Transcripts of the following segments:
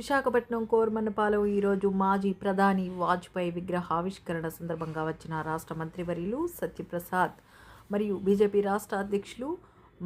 విశాఖపట్నం కోర్మన్నపాలెం ఈరోజు మాజీ ప్రధాని వాజ్పేయి విగ్రహావిష్కరణ సందర్భంగా వచ్చిన రాష్ట్ర మంత్రివర్యులు సత్యప్రసాద్ మరియు బీజేపీ రాష్ట్ర అధ్యక్షులు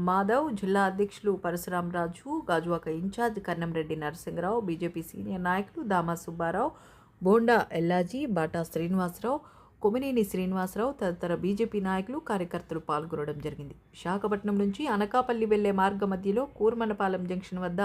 మాధవ్ జిల్లా అధ్యక్షులు Parasuramaraju Gajuwaka in charge Kannamreddy Narasimharao BJP senior నాయకులు దామా సుబ్బారావు బోండా ఎల్లాజీ బాటా శ్రీనివాసరావు కొమినేని శ్రీనివాసరావు తదితర బీజేపీ నాయకులు కార్యకర్తలు పాల్గొనడం జరిగింది. విశాఖపట్నం నుంచి అనకాపల్లి వెళ్ళే మార్గ మధ్యలో కూర్మనపాలెం జంక్షన్ వద్ద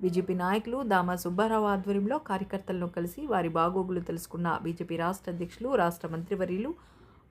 బీజేపీ నాయకులు దామా సుబ్బారావు ఆధ్వర్యంలో కార్యకర్తలను కలిసి వారి బాగోగులు తెలుసుకున్న బీజేపీ రాష్ట్ర అధ్యక్షులు రాష్ట్ర మంత్రివర్యులు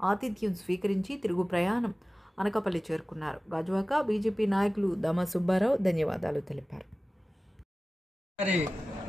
ఆతిథ్యం స్వీకరించి తిరుగు ప్రయాణం అనకాపల్లి చేరుకున్నారు. గాజువాక బీజేపీ నాయకులు దామా సుబ్బారావు ధన్యవాదాలు తెలిపారు.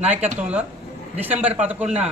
నాయకత్వంలో డిసెంబర్ పదకొండున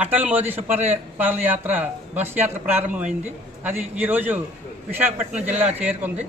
అటల్ మోదీ సుపర్ పాల యాత్ర బస్ యాత్ర ప్రారంభమైంది. అది ఈరోజు విశాఖపట్నం జిల్లా చేరుకుంది.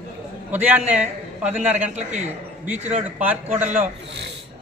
ఉదయాన్నే పదిన్నర గంటలకి బీచ్ రోడ్ పార్క్ కోడల్లో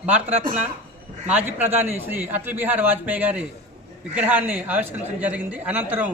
భారతరత్న మాజీ ప్రధాని శ్రీ అటల్ బిహార్ వాజ్పేయి గారి విగ్రహాన్ని ఆవిష్కరించడం జరిగింది. అనంతరం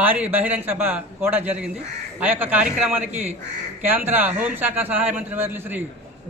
భారీ బహిరంగ సభ కూడా జరిగింది. ఆ యొక్క కార్యక్రమానికి కేంద్ర హోంశాఖ సహాయ మంత్రి వర్యులు శ్రీ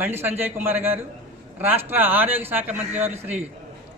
బండి సంజయ్ కుమార్ గారు రాష్ట్ర ఆరోగ్య శాఖ మంత్రి వర్యులు శ్రీ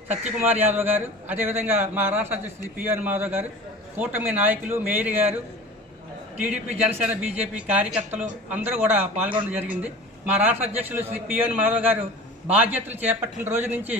సత్యకుమార్ యాదవ్ గారు అదేవిధంగా మా రాష్ట్ర అధ్యక్షుడు శ్రీ పిఎన్ మాధవ్ గారు కూటమి నాయకులు మేయర్ గారు టీడీపీ జనసేన బీజేపీ కార్యకర్తలు అందరూ కూడా పాల్గొనడం జరిగింది. మా రాష్ట్ర అధ్యక్షులు శ్రీ పిఎన్ మాధవ్ గారు బాధ్యతలు చేపట్టిన రోజు నుంచి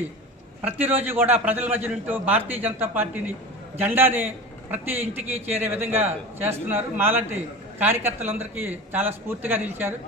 ప్రతిరోజు కూడా ప్రజల మధ్య ఉంటూ భారతీయ జనతా పార్టీని జెండాని ప్రతి ఇంటికి చేరే విధంగా చేస్తున్నారు. మాలాంటి కార్యకర్తలందరికీ చాలా స్ఫూర్తిగా నిలిచారు.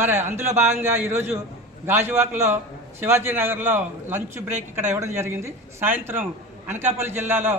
మరి అందులో భాగంగా ఈరోజు గాజువాకలో శివాజీనగర్లో లంచ్ బ్రేక్ ఇక్కడ ఇవ్వడం జరిగింది. సాయంత్రం అనకాపల్లి జిల్లాలో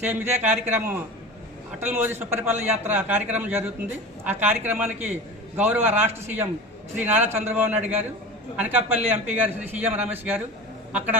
సేమ్ ఇదే కార్యక్రమం అటల్ మోదీ సుపరిపాలన యాత్ర కార్యక్రమం జరుగుతుంది. ఆ కార్యక్రమానికి గౌరవ రాష్ట్ర సీఎం శ్రీ నారా చంద్రబాబు నాయుడు గారు అనకాపల్లి ఎంపీ గారు శ్రీ సీఎం రమేష్ గారు అక్కడ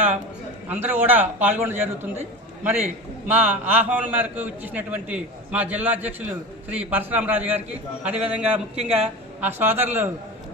అందరూ కూడా పాల్గొనడం జరుగుతుంది. మరి మా ఆహ్వానం మేరకు ఇచ్చేసినటువంటి మా జిల్లా అధ్యక్షులు శ్రీ పరశురామరాజు గారికి అదేవిధంగా ముఖ్యంగా ఆ సోదరులు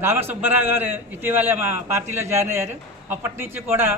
దామ సుబ్బారావు గారు ఇటీవలే మా పార్టీలో జాయిన్ అయ్యారు. అప్పటి నుంచి కూడా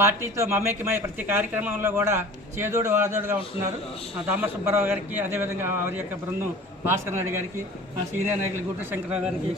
పార్టీతో మమేకమై ప్రతి కార్యక్రమంలో కూడా చేదోడు వాదోడుగా ఉంటున్నారు. ఆ దామ సుబ్బారావు గారికి అదేవిధంగా వారి యొక్క బృందం భాస్కర్ నాయుడు గారికి ఆ సీనియర్ నాయకులు గుడ్డు శంకరరావు గారికి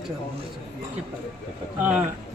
చెప్పారు.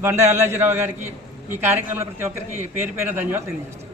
బండ అల్లాజీరావు గారికి ఈ కార్యక్రమంలో ప్రతి ఒక్కరికి పేరు పేరు ధన్యవాదాలు తెలియజేస్తాను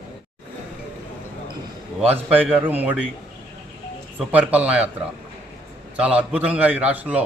వాజ్పేయి గారు మోడీ సుపరిపాలన యాత్ర. చాలా అద్భుతంగా ఈ రాష్ట్రంలో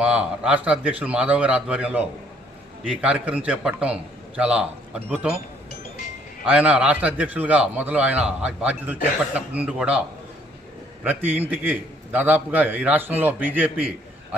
మా రాష్ట్ర అధ్యక్షులు మాధవ్ గారి ఆధ్వర్యంలో ఈ కార్యక్రమం చేపట్టడం చాలా అద్భుతం. ఆయన రాష్ట్ర అధ్యక్షులుగా మొదలు ఆయన బాధ్యతలు చేపట్టినప్పటి నుండి కూడా ప్రతి ఇంటికి దాదాపుగా ఈ రాష్ట్రంలో బీజేపీ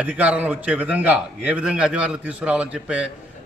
అధికారంలో వచ్చే విధంగా ఏ విధంగా అధికారులు తీసుకురావాలని చెప్పే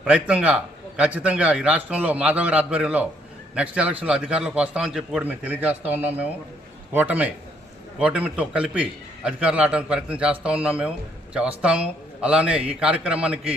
ప్రయత్నంగా ఖచ్చితంగా ఈ రాష్ట్రంలో మాధవగారి ఆధ్వర్యంలో నెక్స్ట్ ఎలక్షన్లో అధికారంలోకి వస్తామని చెప్పి కూడా మేము తెలియజేస్తూ ఉన్నాం మేము. కూటమి కూటమితో కలిపి అధికారులు ఆడడానికి ప్రయత్నం చేస్తూ ఉన్నాం మేము. వస్తాము. అలానే ఈ కార్యక్రమానికి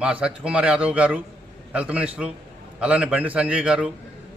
మా సత్యకుమార్ యాదవ్ గారు హెల్త్ మినిస్టరు అలానే బండి సంజయ్ గారు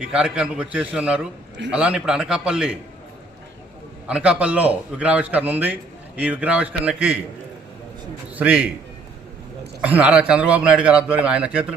ఈ కార్యక్రమానికి వచ్చేసి ఉన్నారు. అలానే ఇప్పుడు అనకాపల్లి అనకాపల్లిలో విగ్రహావిష్కరణ ఉంది. ఈ విగ్రహావిష్కరణకి శ్రీ నారా చంద్రబాబు నాయుడు గారి ఆధ్వర్యం ఆయన చేతుల